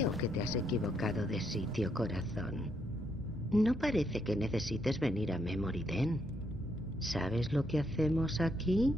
Creo que te has equivocado de sitio, corazón. No parece que necesites venir a Memory Den. ¿Sabes lo que hacemos aquí?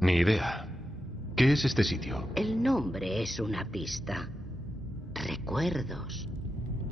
Ni idea. ¿Qué es este sitio? El nombre es una pista. Recuerdos.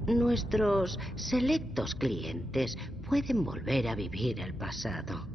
Nuestros selectos clientes pueden volver a vivir el pasado,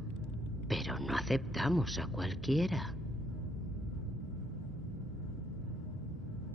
pero no aceptamos a cualquiera.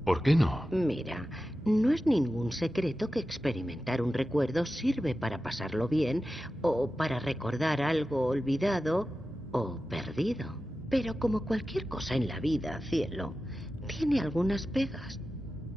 ¿Por qué no? Mira, no es ningún secreto que experimentar un recuerdo sirve para pasarlo bien o para recordar algo olvidado o perdido. Pero como cualquier cosa en la vida, cielo, tiene algunas pegas.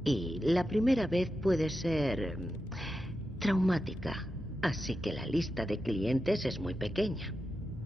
Y la primera vez puede ser mm, traumática. Así que la lista de clientes es muy pequeña.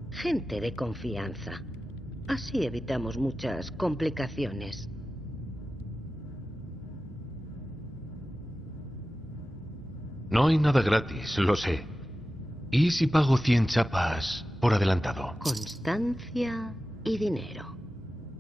Gente de confianza. Así evitamos muchas complicaciones. No hay nada gratis, lo sé. ¿Y si pago 100 chapas por adelantado? Constancia y dinero.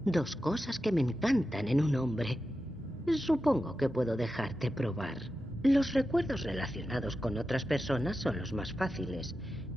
Dos cosas que me encantan en un hombre. Supongo que puedo dejarte probar. Los recuerdos relacionados con otras personas son los más fáciles.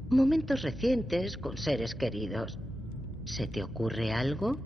Momentos recientes con seres queridos. ¿Se te ocurre algo?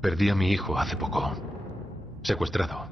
Perdí a mi hijo hace poco. Secuestrado.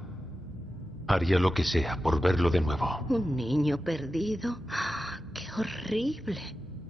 Haría lo que sea por verlo de nuevo. ¿Un niño perdido? ¡Qué horrible!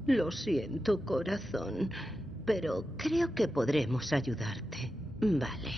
Lo siento, corazón, pero creo que podremos ayudarte. Vale,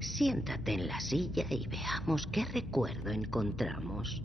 siéntate en la silla y veamos qué recuerdo encontramos.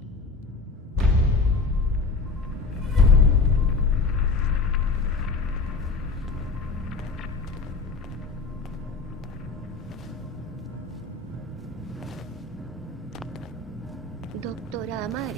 Amari,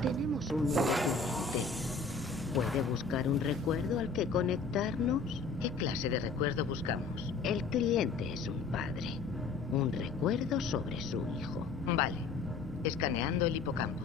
tenemos un cliente. ¿Puede buscar un recuerdo al que conectarnos? ¿Qué clase de recuerdo buscamos? El cliente es un padre. Un recuerdo sobre su hijo. Vale. Escaneando el hipocampo.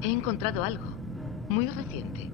He encontrado algo. Muy reciente.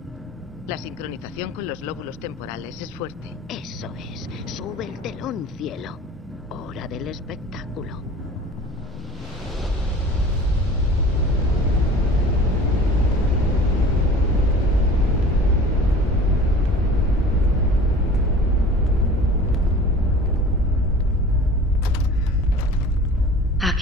La sincronización con los lóbulos temporales es fuerte. Eso es. Sube el telón, cielo. Hora del espectáculo.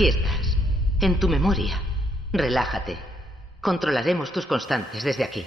Aquí estás, en tu memoria. Relájate. Controlaremos tus constantes desde aquí.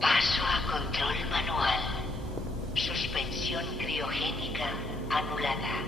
Paso a control manual. Suspensión criogénica anulada.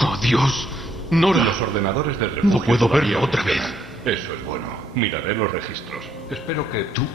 ¡Oh, Dios! ¡Nora! Los ordenadores del refugio No puedo verlo otra vez. Eso es bueno. Miraré los registros. Espero que tú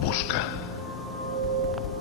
busca.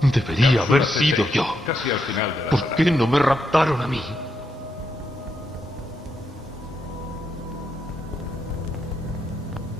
Debería haber sido C6, yo. Casi al final de la ¿Por qué no me raptaron a mí?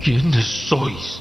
¿Quiénes sois?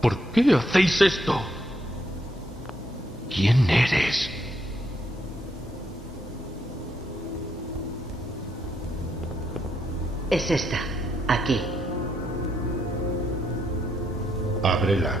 ¿Por qué hacéis esto? ¿Quién eres? Es esta. Aquí. Ábrela.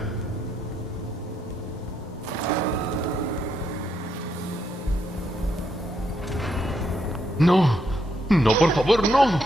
No, no, por favor, no.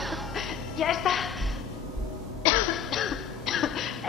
Ya está.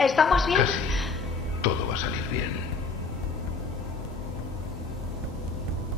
¿Estamos bien? Casi. Todo va a salir bien.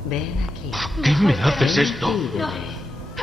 Ven aquí. ¿Qué me haces esto? No.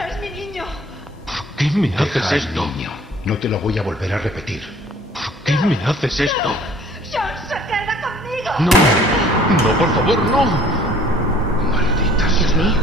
Es mi niño. ¿Qué me haces Deja esto? niño. No te lo voy a volver a repetir. ¿Qué me haces esto? Sean, se queda conmigo. No, no, por favor, no. Maldita Dios sea. mío.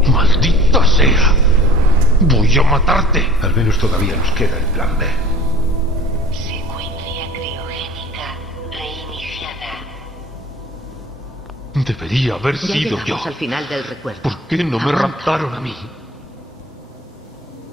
Niño. Maldita sea. Voy a matarte. Al menos todavía nos queda el plan B. Debería haber Ya sido yo. al final del recuerdo. ¿Por qué no me Aguanta. raptaron a mí?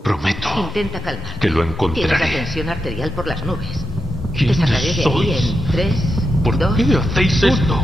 Prometo Intenta calmar. que lo Tienes la encontraré. tensión arterial por las nubes. Te ¿Quiénes sacaré de ahí sois? en tres, ¿Por dos... qué hacéis esto?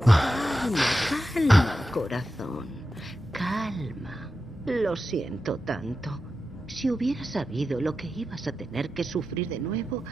Calma, calma, corazón. Calma. Lo siento tanto. Si hubiera sabido lo que ibas a tener que sufrir de nuevo,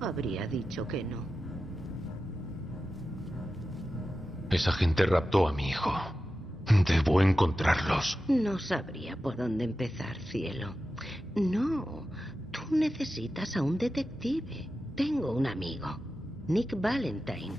habría dicho que no. Esa gente raptó a mi hijo. Debo encontrarlos. No sabría por dónde empezar, cielo. No, tú necesitas a un detective. Tengo un amigo, Nick Valentine.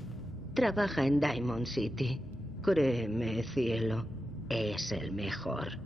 Trabaja en Diamond City. Créeme, cielo, es el mejor.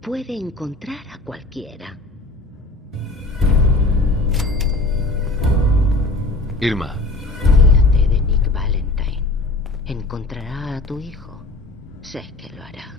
Puede encontrar a cualquiera. Irma, Fíjate de Nick Valentine. Encontrará a tu hijo. Sé que lo hará.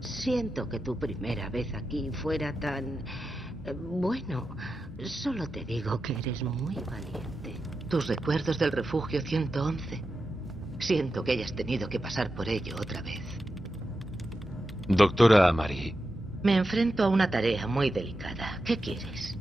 Siento que tu primera vez aquí fuera tan... eh, Bueno, solo te digo que eres muy valiente. Tus recuerdos del refugio 111. Siento que hayas tenido que pasar por ello otra vez. doctora Amari, Me enfrento a una tarea muy delicada. ¿Qué quieres?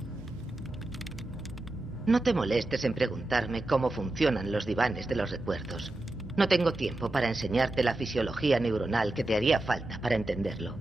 No te molestes en preguntarme cómo funcionan los divanes de los recuerdos. No tengo tiempo para enseñarte la fisiología neuronal que te haría falta para entenderlo.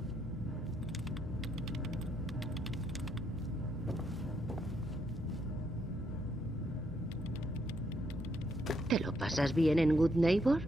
¿Te lo pasas bien en Good Neighbor?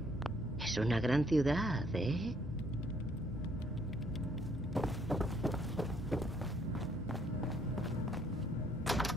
Es una gran ciudad, ¿eh?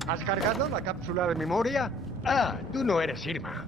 ¿Has cargado la cápsula de memoria? Ah, tú no eres Irma.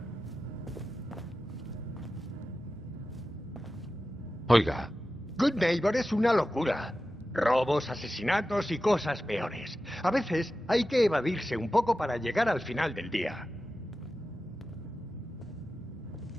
oiga, Good Neighbor es una locura. Robos, asesinatos y cosas peores. A veces hay que evadirse un poco para llegar al final del día.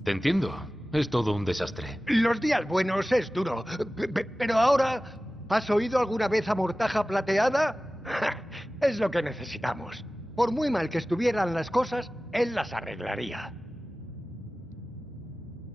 Te entiendo. Es todo un desastre. Los días buenos es duro. Pe- pe- Pero ahora, ¿has oído alguna vez a Mortaja Plateada? Es lo que necesitamos. Por muy mal que estuvieran las cosas, él las arreglaría.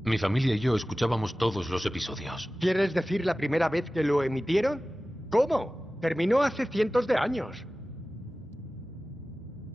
Mi familia y yo escuchábamos todos los episodios. ¿Quieres decir la primera vez que lo emitieron? ¿Cómo? Terminó hace cientos de años.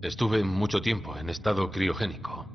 Estuve mucho tiempo en estado criogénico.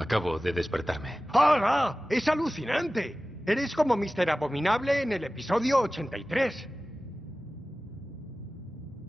Acabo de despertarme. ¡Hala! ¡Es alucinante! Eres como Mr. Abominable en el episodio 83.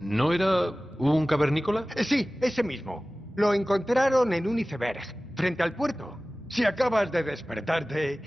¿No era un cavernícola? Eh, Sí, ese mismo. Lo encontraron en un iceberg, frente al puerto. Si acabas de despertarte,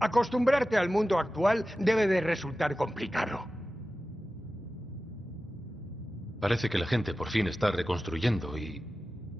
acostumbrarte al mundo actual debe de resultar complicado. Parece que la gente por fin está reconstruyendo y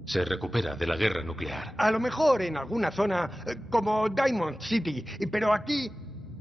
se recupera de la guerra nuclear. A lo mejor en alguna zona eh, como Diamond City, pero aquí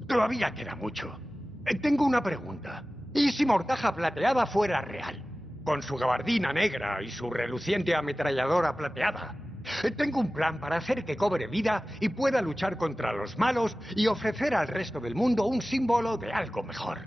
todavía queda mucho. Eh, Tengo una pregunta. ¿Y si Mortaja Plateada fuera real? Con su gabardina negra y su reluciente ametralladora plateada. Eh, Tengo un plan para hacer que cobre vida y pueda luchar contra los malos y ofrecer al resto del mundo un símbolo de algo mejor.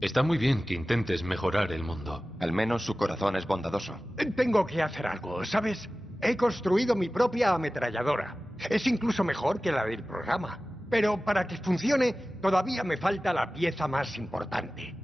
Está muy bien que intentes mejorar el mundo. Al menos su corazón es bondadoso. Tengo que hacer algo, ¿sabes? He construido mi propia ametralladora. Es incluso mejor que la del programa. Pero para que funcione, todavía me falta la pieza más importante.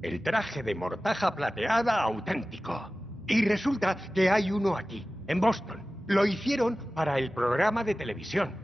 El traje de mortaja plateada auténtico. Y resulta que hay uno aquí, en Boston. Lo hicieron para el programa de televisión.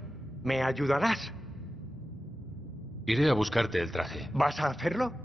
¿Me ayudarás? Iré a buscarte el traje. ¿Vas a hacerlo?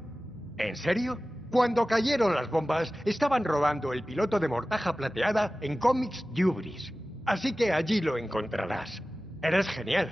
¿En serio? Cuando cayeron las bombas, estaban rodando el piloto de mortaja plateada en Comics Dubris. Así que allí lo encontrarás. Eres genial.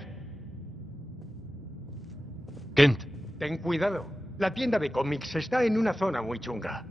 Kent, Ten cuidado. La tienda de cómics está en una zona muy chunga.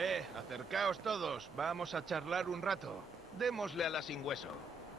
Eh, acercaos todos. Vamos a charlar un rato. Démosle a la sin hueso.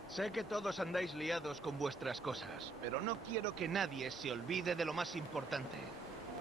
Sé que todos andáis liados con vuestras cosas, pero no quiero que nadie se olvide de lo más importante.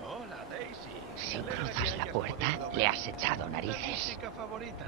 Hola, Daisy. Si cruzas la puerta, le has echado ¿Es narices. tu chica favorita?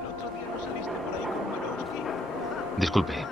El otro día no saliste por ahí con Warowski. disculpe.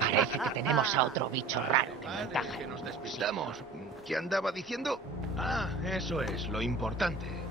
Parece que tenemos a otro bicho raro que Vale, montaje. que nos despistamos. ¿Qué andaba diciendo? Ah, eso es, lo importante.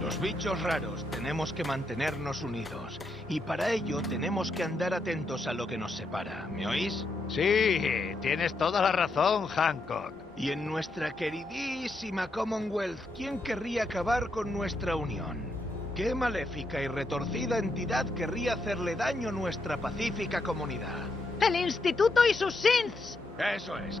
Los bichos raros tenemos que mantenernos unidos. Y para ello tenemos que andar atentos a lo que nos separa. ¿Me oís? Sí, tienes toda la razón, Hancock. Y en nuestra queridísima Commonwealth, ¿quién querría acabar con nuestra unión? ¿Qué maléfica y retorcida entidad querría hacerle daño a nuestra pacífica comunidad? El instituto y sus synths. Eso es,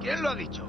¿quién lo ha dicho?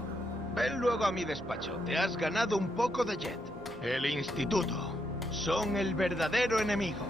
Ven luego a mi despacho, te has ganado un poco de jet. El instituto son el verdadero enemigo.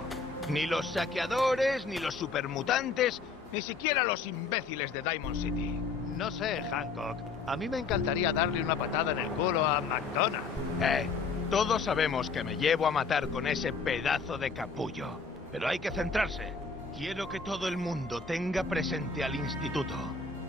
Ni los saqueadores, ni los supermutantes, ni siquiera los imbéciles de Diamond City. No sé, Hancock. A mí me encantaría darle una patada en el culo a McDonald. Eh, todos sabemos que me llevo a matar con ese pedazo de capullo. Pero hay que centrarse. Quiero que todo el mundo tenga presente al instituto.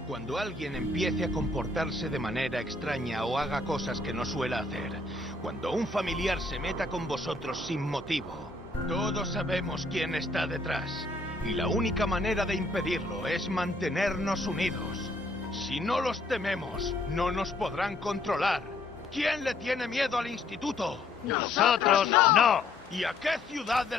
Cuando alguien empiece a comportarse de manera extraña o haga cosas que no suele hacer. Cuando un familiar se meta con vosotros sin motivo. Todos sabemos quién está detrás. Y la única manera de impedirlo es mantenernos unidos. Si no los tememos, no nos podrán controlar. ¿Quién le tiene miedo al instituto? Nosotros no. ¿Y a qué ciudad de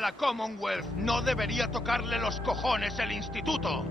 la Commonwealth no debería tocarle los cojones el instituto?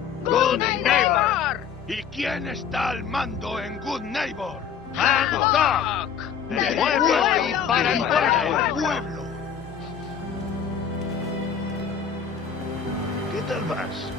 ¿Y quién está al mando en Good Neighbor? Hancock. De pueblo y para el ¡El pueblo. pueblo! ¿Qué tal vas?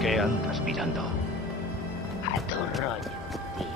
¿Qué andas mirando? A tu rollo, tío.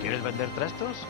¿Quieres vender trastos?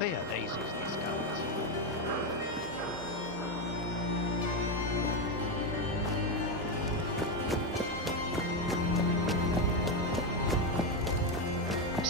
Ve a Daisy's Discounts.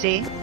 Sí.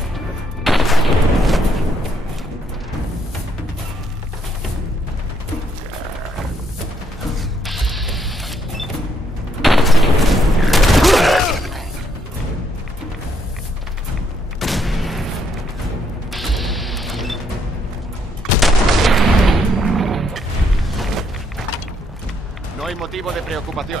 No hay motivo de preocupación.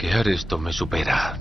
Hackear esto me supera.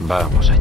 Vamos.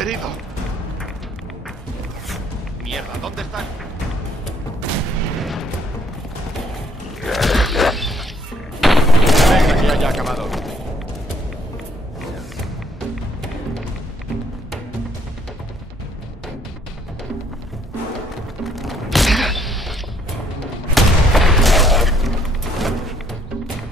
herido.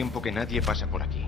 Tiempo que nadie pasa por aquí.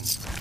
Sido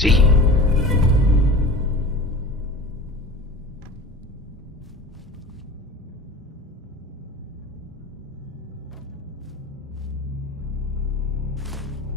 Sí.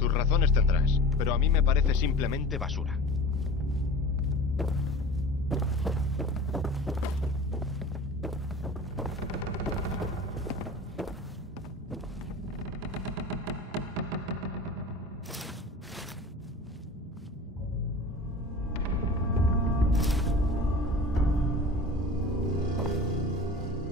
Tus razones tendrás, pero a mí me parece simplemente basura.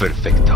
Perfecto.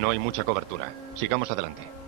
No hay mucha cobertura. Sigamos adelante.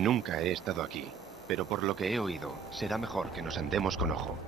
Nunca he estado aquí, pero por lo que he oído, será mejor que nos andemos con ojo.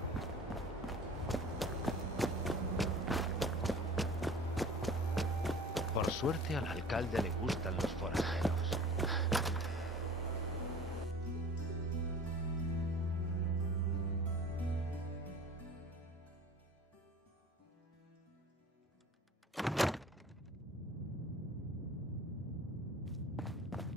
Por suerte al alcalde le gustan los forasteros.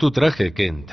Tu traje, Kent.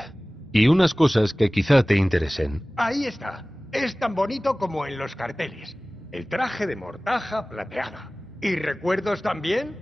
Y unas cosas que quizá te interesen. Ahí está. Es tan bonito como en los carteles. El traje de mortaja plateada. ¿Y recuerdos también?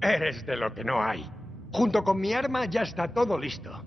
Eres de lo que no hay. Junto con mi arma ya está todo listo.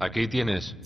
Aquí tienes.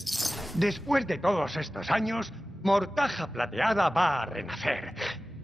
Después de todos estos años, Mortaja Plateada va a renacer.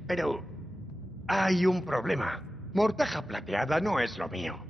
Pero hay un problema. Mortaja Plateada no es lo mío.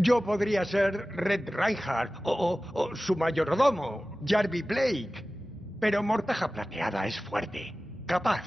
Yo podría ser Red Reinhardt o, o- o su mayordomo, Jarvie Blake. Pero Mortaja Plateada es fuerte, capaz.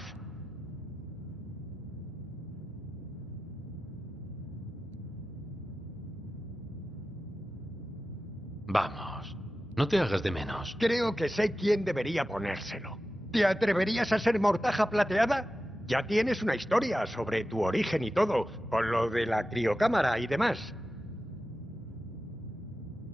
Vamos. No te hagas de menos. Creo que sé quién debería ponérselo. ¿Te atreverías a ser mortaja plateada? Ya tienes una historia sobre tu origen y todo, con lo de la criocámara y demás.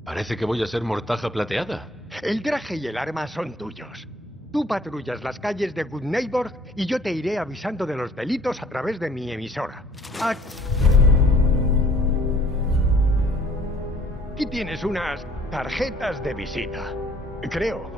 Parece que voy a ser mortaja plateada. El traje y el arma son tuyos. Tú patrullas las calles de Good Neighbor y yo te iré avisando de los delitos a través de mi emisora. Aquí tienes unas tarjetas de visita. Creo.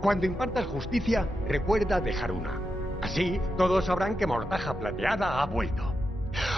Cuando impartas justicia, recuerda dejar una. Así todos sabrán que Mortaja Plateada ha vuelto.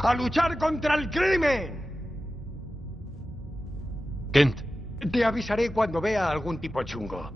¡A luchar contra el crimen! Kent. Te avisaré cuando vea algún tipo chungo.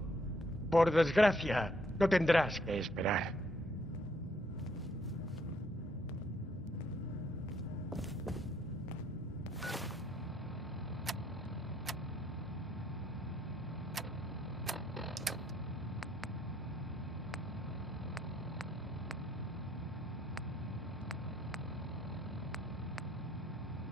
Por desgracia, no tendrás que esperar.